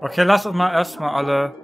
Okay, lass uns mal erstmal alle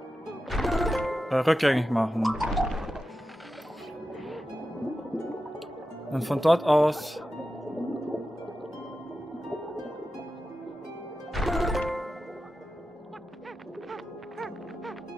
äh, rückgängig machen. Und von dort aus...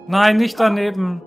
Nein, nicht daneben.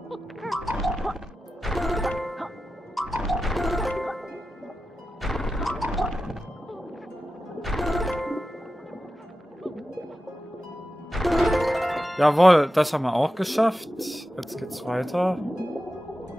Jawohl, das haben wir auch geschafft. Jetzt geht's weiter.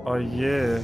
Oh je.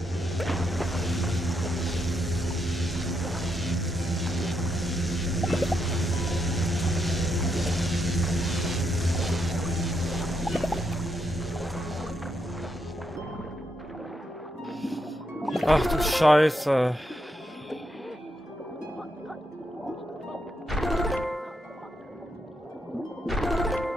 Ach du Scheiße.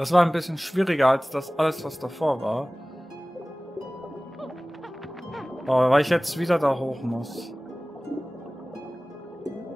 Das war ein bisschen schwieriger als das alles, was davor war. Oh, weil ich jetzt wieder da hoch muss.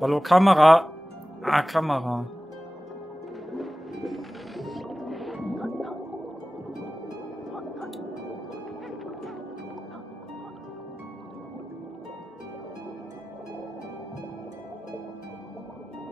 Hallo, Kamera. Ah, Kamera.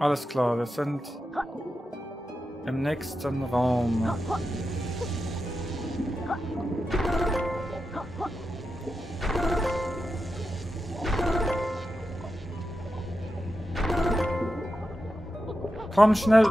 Alles klar, wir sind im nächsten Raum. Komm schnell.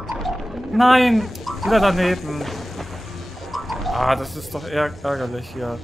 Nein! Wieder daneben. Ah, das ist doch eher ärgerlich hier.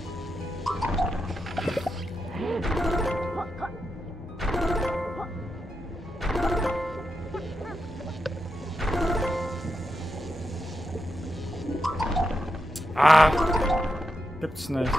Gibt's nicht.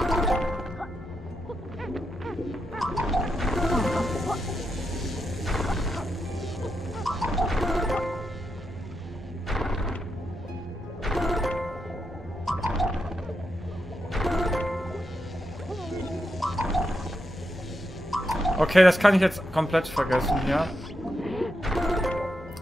Okay, das kann ich jetzt komplett vergessen hier.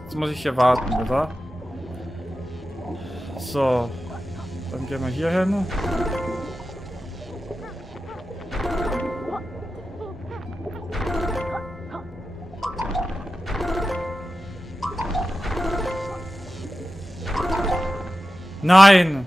Jetzt muss ich hier warten, oder? So. Dann gehen wir hier hin. Nein!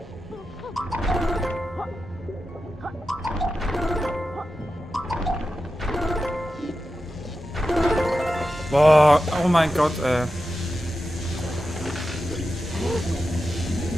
Boah, oh mein Gott, ey.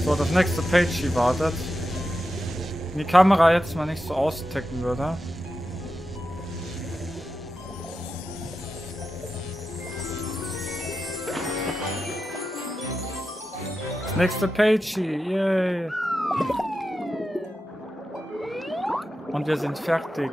So, das nächste Page wartet. Wenn die Kamera jetzt mal nicht so austicken würde. Nächste hier, yay. Und wir sind fertig.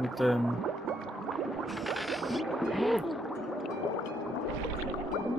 Mit dem...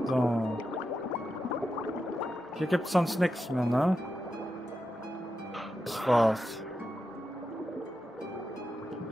So. Hier gibt's sonst nichts mehr, ne? Das war's.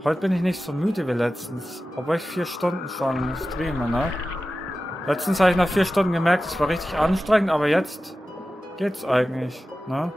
Heute bin ich nicht so müde wie letztens. Obwohl ich vier Stunden schon streame, ne? Letztens habe ich nach vier Stunden gemerkt, es war richtig anstrengend, aber jetzt geht's eigentlich, ne?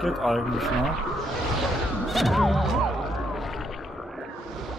Geht eigentlich, ne?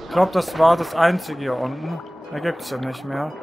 Ich glaube, das war das einzige hier unten. Da gibt's ja nicht mehr.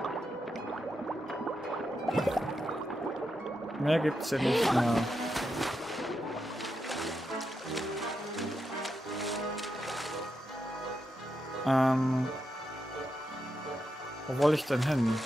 Mehr gibt's ja nicht mehr. Ähm. Wo wollte ich denn hin?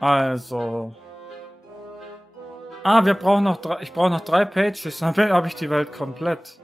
Also. Ah, wir brauchen noch drei. Ich brauche noch drei Pages, dann habe ich die Welt komplett.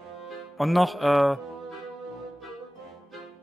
Und noch, äh.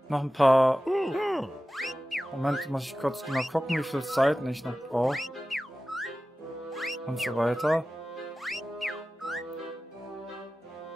Noch ein paar Moment, muss ich kurz mal gucken, wie viel Zeit ich noch brauche. Und so weiter.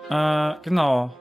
Äh, genau.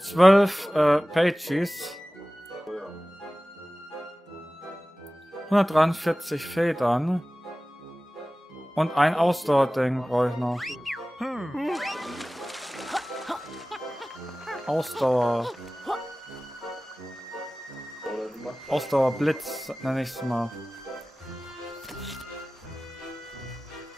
Zwölf äh, Pages. 143 Federn. Und ein Ausdauerding brauche ich noch. Ausdauer. Ausdauer Blitz, nenne ich es mal.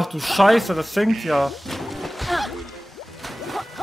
Ach du Scheiße, das sinkt ja.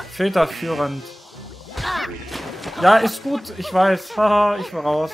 Federführend. Ja, ist gut, ich weiß. Haha, ich war raus.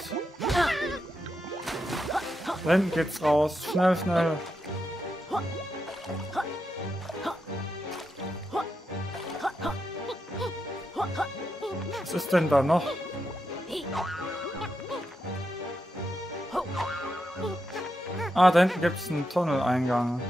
Dann geht's raus. Schnell, schnell. Was ist denn da noch? Ah, da hinten gibt es einen Tunneleingang.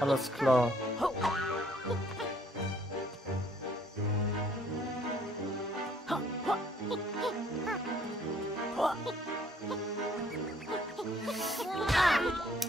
Alles klar.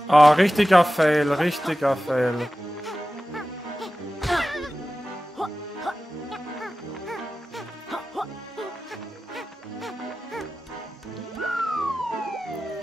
Ah, richtiger Fail, richtiger Fail.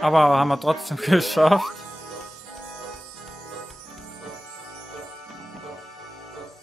Aber haben wir trotzdem geschafft.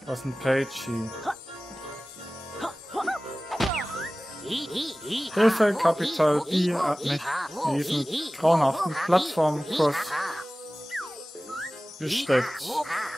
Was ist ein Pagey? Hilfe, Kapital B hat mich diesen grauenhaften Plattformkurs gesteckt.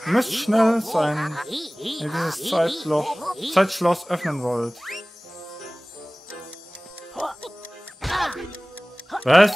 Ihr müsst schnell sein, wenn ihr dieses Zeitloch, Zeitschloss öffnen wollt. Was?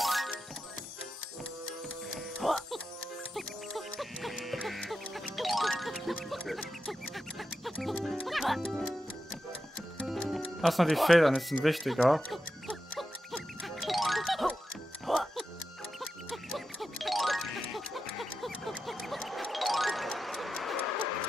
Erstmal die Federn ist ein wichtiger.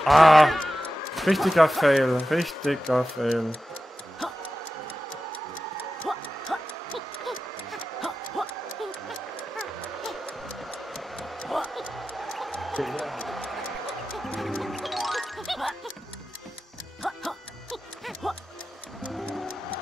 Ah! Richtiger Fail, richtiger Fail.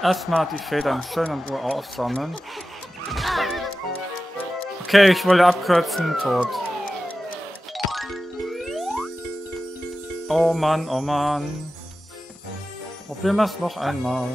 Erstmal die Federn schön in Ruhe aufsammeln. Okay, ich wollte abkürzen, tot. Oh Mann, oh Mann. Probieren wir es noch einmal.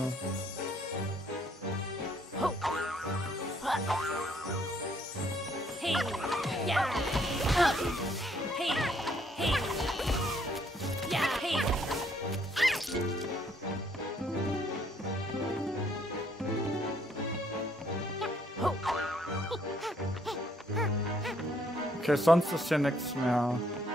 Okay, sonst ist hier nichts mehr.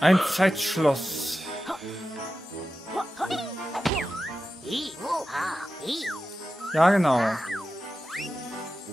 Ein Zeitschloss. Ja, genau.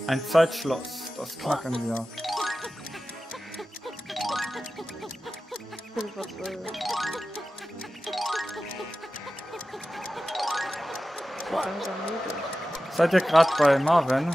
Ein Zeitschloss. Das knacken wir. Seid ihr gerade bei Marvin?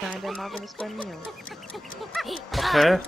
Nein, der Marvin ist bei mir. Okay.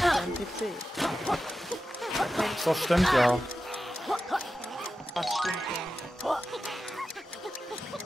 Dein PC. Das stimmt ja. Was stimmt ja?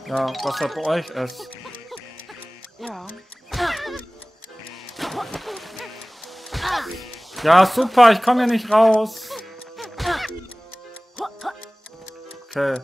Ja, was er bei euch ist. Ja. Ja, super, ich komme hier nicht raus. Okay.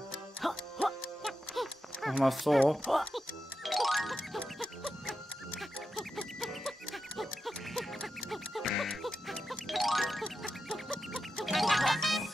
Mach mal so.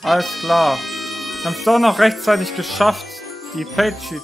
Alles klar. Wir haben es doch noch rechtzeitig geschafft, die Page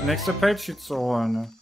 die nächste Page zu holen. ne?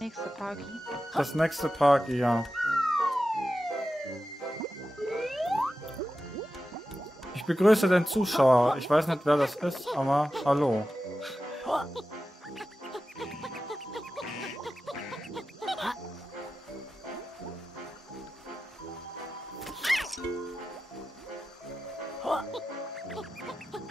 Nächste Party. Das nächste Party, ja. Ich begrüße den Zuschauer. Ich weiß nicht, wer das ist, aber hallo.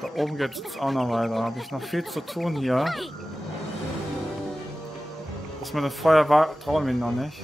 Da oben geht es auch noch weiter. Habe ich noch viel zu tun hier. Das mit dem Feuer war, traue ich mir noch nicht.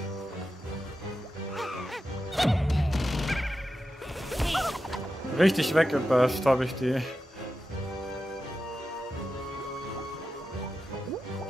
Richtig weggebasht habe ich die.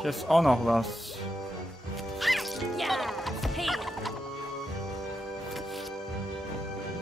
Hier ist auch noch was.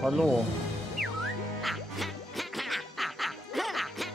Hallo.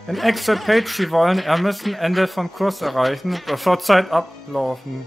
Wenn Excel Pagey wollen, er müssen Ende von Kurs erreichen, bevor Zeit ablaufen.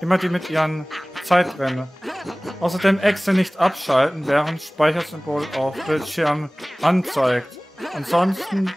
Immer die mit ihren Zeitrennen. Außerdem Excel nicht abschalten, während Speichersymbol auf Bildschirm anzeigt. Ansonsten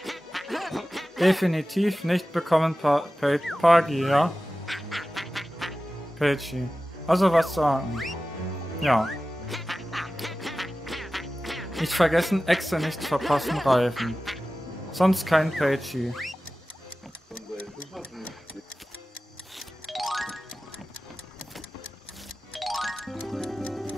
definitiv nicht bekommen pa pa Pagi, ja? Pagey. Also was sagen. Ja. Nicht vergessen, Excel nicht verpassen, Reifen. Sonst kein Pagey.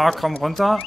Ah, komm runter.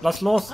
Lass los.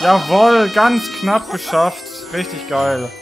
Jawohl, ganz knapp geschafft. Richtig geil.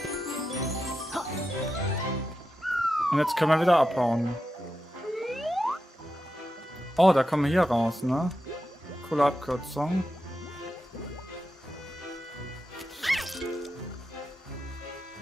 Und jetzt können wir wieder abhauen. Oh, da kommen wir hier raus, ne? Coole Abkürzung.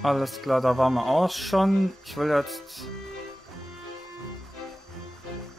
Alles klar, da waren wir auch schon. Ich will jetzt...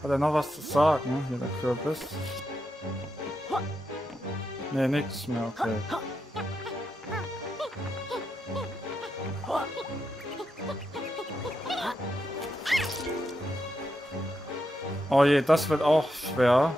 Hat er noch was zu sagen? Hier der Kürbis. Ne, nichts mehr, okay. Oh je, das wird auch schwer.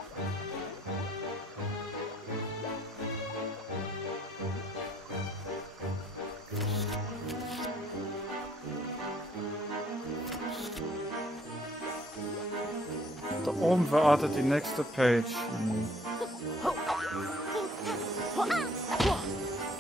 Oben wartet die nächste Page.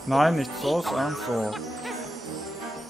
Nein, nicht so, sondern so.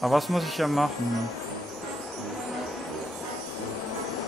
Aber was muss ich hier machen?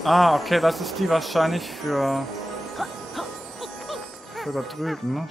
Ah, okay, das ist die wahrscheinlich für... Für da drüben, ne?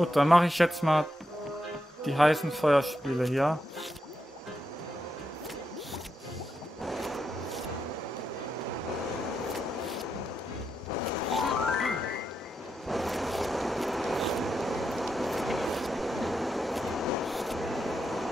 Gut, dann mache ich jetzt mal die heißen Feuerspiele hier.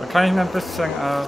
Da kann ich mir ein bisschen äh,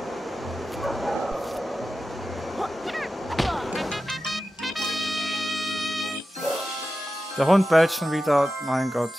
Der Hund bellt schon wieder. Mein Gott.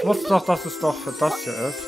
Ich wusste doch, dass es doch für das hier ist.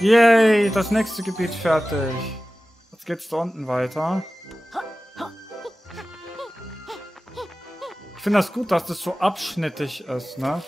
Yay, das nächste Gebiet fertig. Jetzt geht's da unten weiter. Ich finde das gut, dass das so abschnittig ist, ne?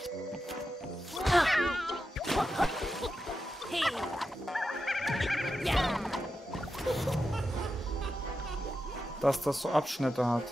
Dass das so Abschnitte hat.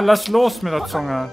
Ah, lass los mit der Zunge.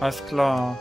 Alles klar.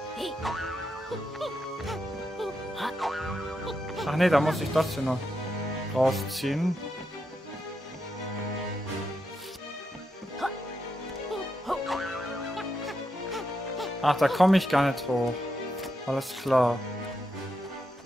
Ach nee, da muss ich das hier noch rausziehen. Ach, da komme ich gar nicht hoch. Alles klar.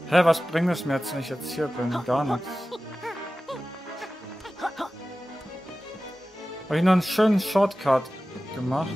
Hä, was bringt es mir jetzt, wenn ich jetzt hier bin? Gar nichts. Habe ich noch einen schönen Shortcut gemacht.